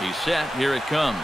He's set. Here it comes.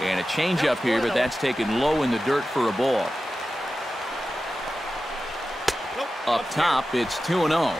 And a changeup here, but that's taken low in the dirt for a ball. Up top, it's 2-0.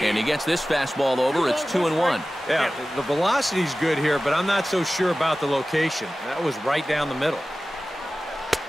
And he gets this fastball over. It's 2 and 1. Yeah, the velocity's good here, but I'm not so sure about the location. That was right down the middle.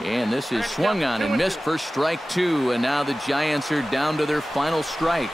And this is swung on and missed for strike two. And now the Giants are down to their final strike.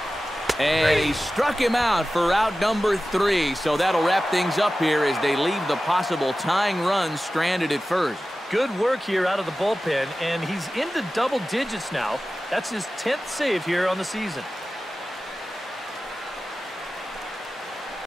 And he struck him out for out number three. So that'll wrap things up here as they leave the possible tying run stranded at first. Good work here out of the bullpen, and he's into double digits now. That's his 10th save here on the season.